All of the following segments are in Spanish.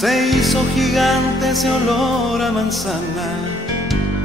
Se hizo gigante ese olor a manzana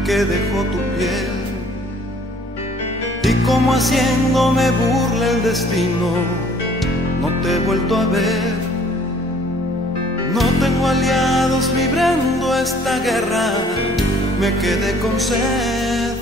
que dejó tu piel. Y como haciéndome burla el destino, no te he vuelto a ver. No tengo aliados librando esta guerra, me quedé con sed.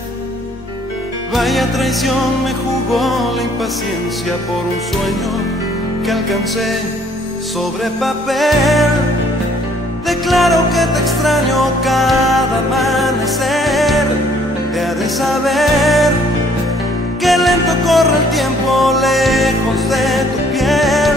Vaya traición me jugó la impaciencia por un sueño que alcancé sobre papel. Declaro que te extraño cada amanecer. Te ha de saber que lento corre el tiempo lejos de tu piel.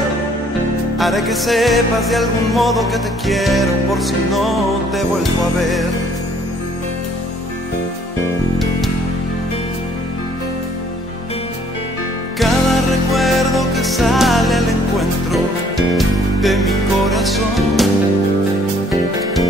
Haré que sepas de algún modo que te quiero por si no te vuelvo a ver.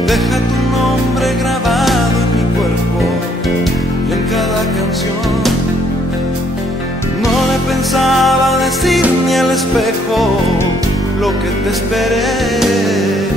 Deja tu nombre grabado en mi cuerpo y en cada canción. No le pensaba decir ni al espejo lo que te esperé,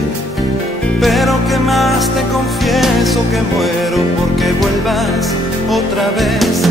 pero que más te confieso que muero porque vuelvas otra vez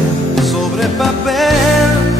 sobre papel.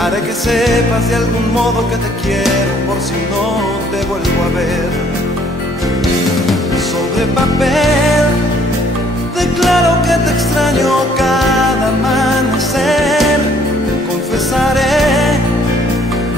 Haré que sepas de algún modo que te quiero por si no te vuelvo a ver. Sobre papel, declaro que te extraño cada amanecer. Confesaré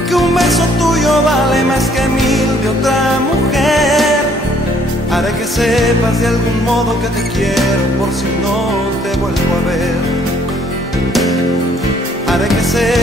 que un beso tuyo vale más que mil de otra mujer. Haré que sepas de algún modo que te quiero por si no te vuelvo a ver.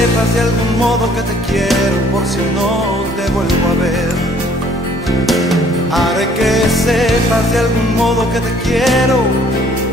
Sepas de algún modo que te quiero por si no te vuelvo a ver. Haré que sepas de algún modo que te quiero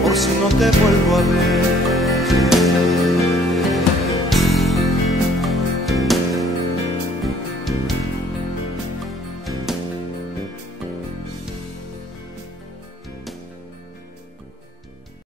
por si no te vuelvo a ver.